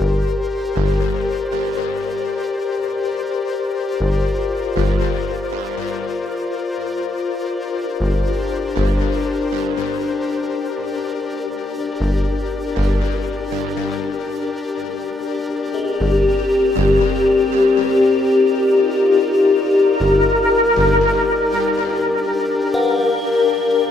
Bye.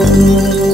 Música